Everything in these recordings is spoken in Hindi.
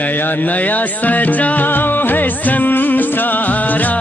नया नया सजाओ है संसारा।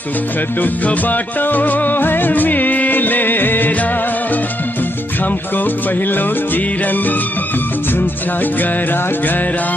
सुख दुख बाटो है मिलेरा हमको पहलो किरण झुंझा गरा गरा।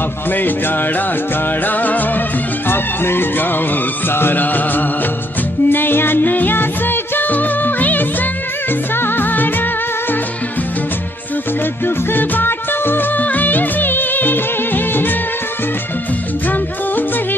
अपने डाड़ा काड़ा अपने गाँव सारा। नया नया संसारा। सुख दुख बाटो है हमको पहलो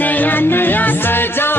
नया नया सजा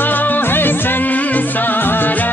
है संसारा।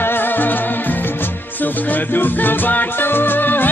सुख दुख बाटो है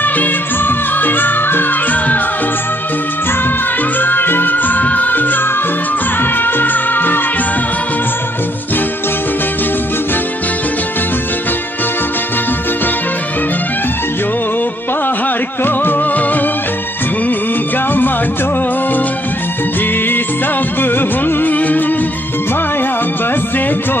ई सब माया बसे को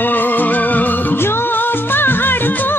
यो पहाड़ को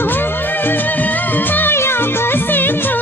हूँ बसे तो।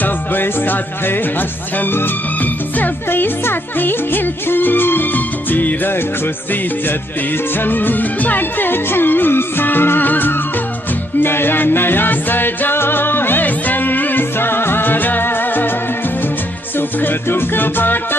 सब साथे हसन। सब साथे खेलछन्। तीर खुशी जति छन्। बड छन् सारा। नया नया सजा है दुःखबाट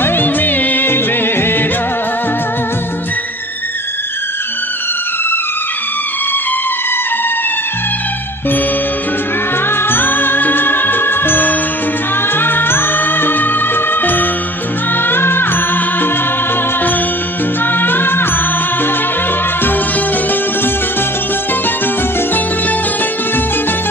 है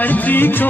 आकाश धरतीको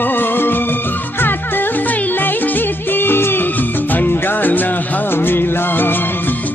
हाथ फैलाई क्षितिज अङ्गाल हामीलाई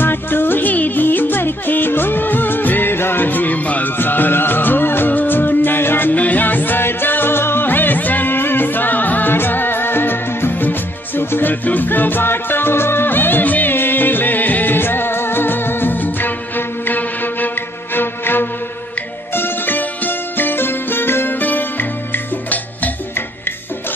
बाटो हेरी पर तेरा ही माल सारा। हो नया नया सजा है संसारा। सुख दुख बाटो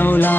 सजाउला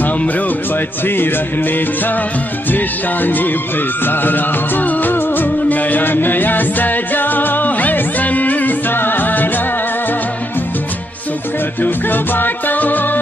हाम्रो पछि रहनेछ निशानी भई सारा। नया नया सजाओ है संसारा। सुख दुख बाटो।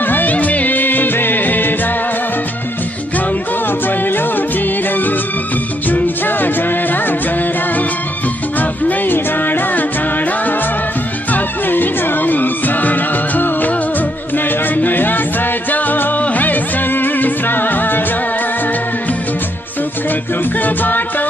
संसार सुख दुख बाटो